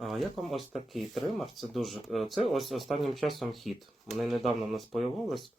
Як вам ось такий тример? Це дуже е, це ось останнім часом хід. Вони недавно в нас появились.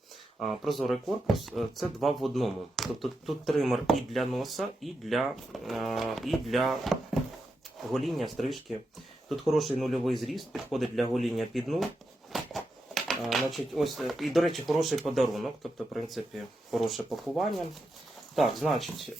Прозорий корпус е, це два в одному. Тобто тут тример і для носа, і для, е, і для гоління, стрижки. Тут хороший нульовий зріст, підходить для гоління під нуль. Значить, ось, і, до речі, хороший подарунок, тобто, в принципі, хороше пакування. Так, значить,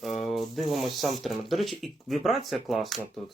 дивимось сам тример. До речі, і вібрація класна тут.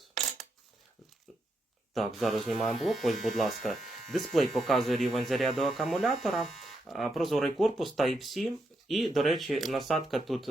Так, зараз знімаємо блок. Ось, будь ласка, дисплей показує рівень заряду акумулятора, прозорий корпус Type-C. І, до речі, насадка тут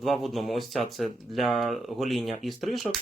два в одному. Ось ця це для гоління і стрижок.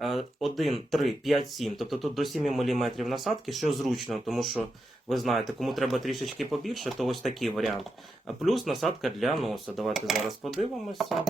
Е, 1, 3, 5, 7. Тобто тут до 7 мм насадки, що зручно, тому що ви знаєте, кому треба трішечки побільше, то ось такий варіант. Плюс насадка для носа. Давайте зараз подивимося.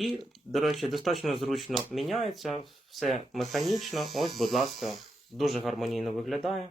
І, до речі, достатньо зручно міняється, все механічно. Ось, будь ласка, дуже гармонійно виглядає.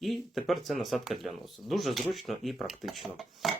І тепер це насадка для носа. Дуже зручно і практично.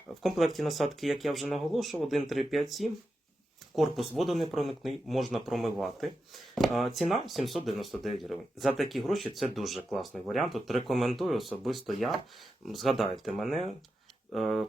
В комплекті насадки, як я вже наголошував, 1, 3, 5, 7. Корпус водонепроникний, можна промивати. Ціна 799 гривень. За такі гроші це дуже класний варіант. От рекомендую особисто я. Згадайте мене,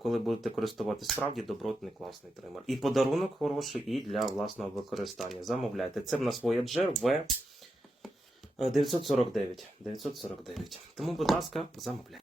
коли будете користуватися справді добротний класний тример. І подарунок хороший, і для власного використання. Замовляйте. Це в нас Voyager V 949. 949. Тому, будь ласка, замовляйте.